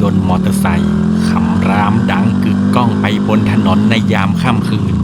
ยนต์มอเตอร์ไซค์คำรามดังกึกก้องไปบนถนนในยามค่ำคืน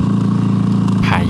ไผ่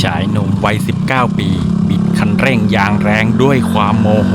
ชายหนุ่มวัย 19 ปี บิดคันเร่งอย่างแรงด้วยความโมโห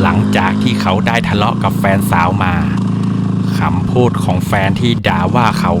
หลังจากที่เขาได้ทะเลาะกับแฟนสาวมาคำพูดของแฟนที่ด่าว่าเขา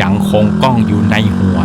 ยังคงก้องอยู่ในหัว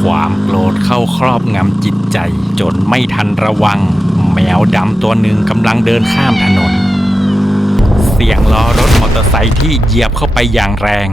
ความโกรธเข้าครอบงำจิตใจ จนไม่ทันระวัง แมวดำตัวหนึ่งกำลังเดินข้ามถนน สียงล้อรถมอเตอร์ไซค์ที่เหยียบเข้าไปอย่างแรง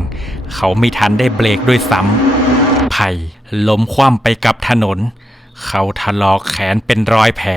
เขาไม่ทันได้เบรกด้วยซ้ำไผ่ล้มคว่ำไปกับถนน เขาถลอกแขนเป็นรอยแผล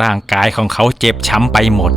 ร่างกายของเขาเจ็บช้ำไปหมด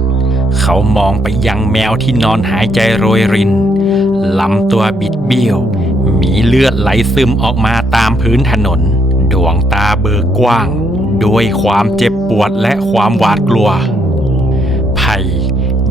เขามองไปยังแมวที่นอนหายใจโรยรินลำตัวบิดเบี้ยว มีเลือดไหลซึมออกมาตามพื้นถนน ดวงตาเบิกกว้าง ด้วยความเจ็บปวดและความหวาดกลัว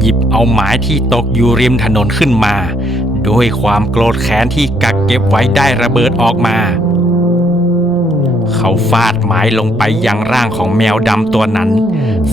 ยิบเอาไม้ที่ตกอยู่ริมถนนขึ้นมา ด้วยความโกรธแค้นที่กักเก็บไว้ได้ระเบิดออกมา เขาฟาดไม้ลงไปยังร่างของแมวดำตัวนั้น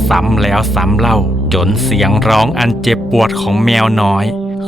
ซ้ำแล้วซ้ำเล่าจนเสียงร้องอันเจ็บปวดของแมวน้อย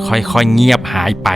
ค่อยๆเงียบหายไป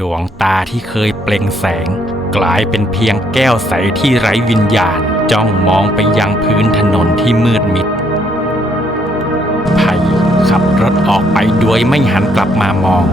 ดวงตาที่เคยเปล่งแสง กลายเป็นเพียงแก้วใสที่ไร้วิญญาณ จ้องมองไปยังพื้นถนนที่มืดมิด โดยไม่หันกลับมามอง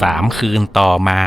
สามคืนต่อมา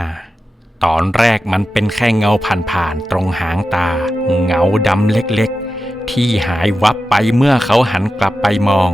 ตอนแรกมันเป็นแค่เงาผ่านๆตรงหางตา เงาดำเล็กๆ ที่หายวับไปเมื่อเขาหันกลับไปมอง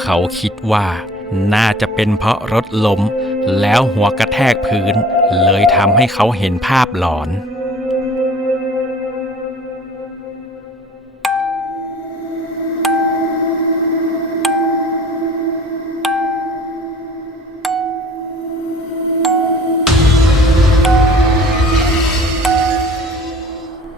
เขาคิดว่าน่าจะเป็นเพราะรถล้ม แล้วหัวกระแทกพื้น เลยทำให้เขาเห็นภาพหลอน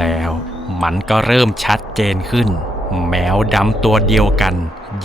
แล้ว มันก็เริ่มชัดเจนขึ้น แมวดำตัวเดียวกัน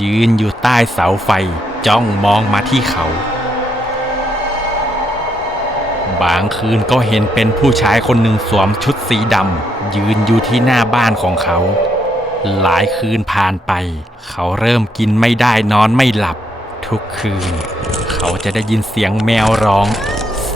ยืนอยู่ใต้เสาไฟ จ้องมองมาที่เขา บางคืนก็เห็นเป็นผู้ชายคนหนึ่งสวมชุดสีดำยืนอยู่ที่หน้าบ้านของเขา หลายคืนผ่านไป เขาเริ่มกินไม่ได้นอนไม่หลับ ทุกคืน เขาจะได้ยินเสียงแมวร้อง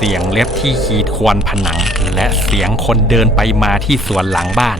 เสียงเล็บที่ขีดควนผนัง และเสียงคนเดินไปมาที่สวนหลังบ้าน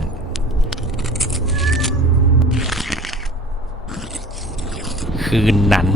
คืนนั้น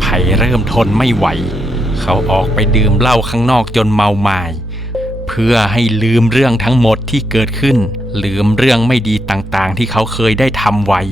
ไผ่เริ่มทนไม่ไหว เขาออกไปดื่มเหล้าข้างนอกจนเมาไมา้เพื่อให้ลืมเรื่องทั้งหมดที่เกิดขึ้น ลืมเรื่องไม่ดีต่างๆ ที่เขาเคยได้ทำไว้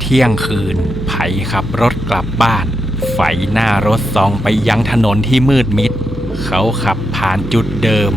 เที่ยงคืนไผ่ขับรถกลับบ้าน ไฟหน้ารถส่องไปยังถนนที่มืดมิด เขาขับผ่านจุดเดิม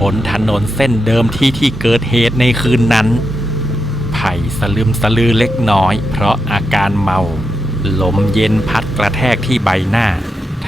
บนถนนเส้นเดิมที่ที่เกิดเหตุในคืนนั้น ไผ่สลืมสลือเล็กน้อย เพราะอาการเมา ลมเย็นพัดกระแทกที่ใบหน้า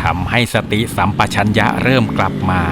ทำให้สติสัมปชัญญะเริ่มกลับมา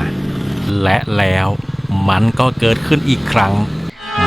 และแล้วมันก็เกิดขึ้นอีกครั้ง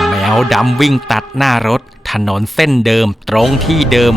แมวดำวิ่งตัดหน้ารถ ถนนเส้นเดิมตรงที่เดิม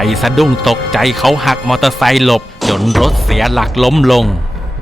ไผ่สะดุ้งตกใจเขาหักมอเตอร์ไซค์หลบ จนรถเสียหลักล้มลง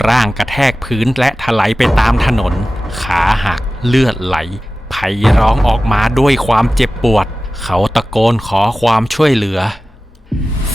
ร่างกระแทกพื้นและถลายไปตามถนน ขาหักเลือดไหลไผ่ร้องออกมาด้วยความเจ็บปวด เขาตะโกนขอความช่วยเหลือ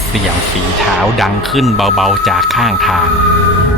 เสียงฝีเท้าดังขึ้นเบาๆจากข้างทาง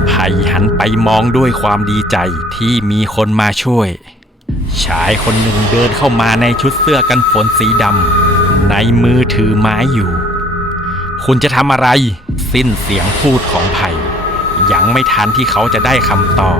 ไผ่หันไปมองด้วยความดีใจที่มีคนมาช่วย ชายคนหนึ่งเดินเข้ามาในชุดเสื้อกันฝนสีดำในมือถือไม้อยู่ คุณจะทำอะไร สิ้นเสียงพูดของไผ่ยังไม่ทันที่เขาจะได้คำตอบ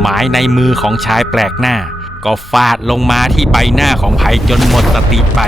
ไม้ในมือของชายแปลกหน้า ก็ฟาดลงมาที่ใบหน้าของไผ่จนหมดสติไป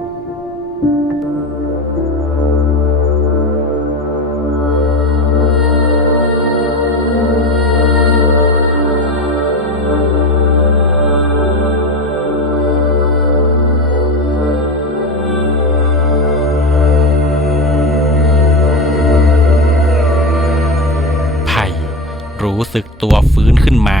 รู้สึกตัวฟื้นขึ้นมา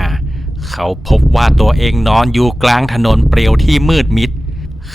เขาพบว่าตัวเองนอนอยู่กลางถนนเปลี่ยวที่มืดมิด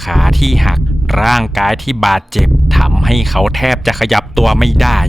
ขาที่หักร่างกายที่บาดเจ็บทำให้เขาแทบจะขยับตัวไม่ได้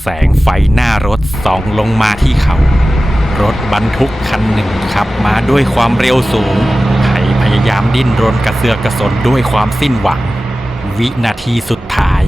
แสงไฟหน้ารถส่องลงมาที่เขา รถบรรทุกคันหนึ่งขับมาด้วยความเร็วสูงไผ่พยายามดิ้นรนกระเสือกกระสนด้วยความสิ้นหวัง วินาทีสุดท้าย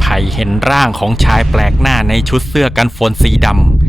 ไผ่เห็นร่างของชายแปลกหน้าในชุดเสื้อกันฝนสีดำ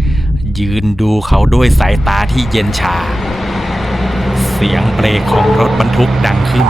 ยืนดูเขาด้วยสายตาที่เย็นชา เสียงเบรกของรถบรรทุกดังขึ้น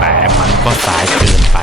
แต่มันก็สายเกินไป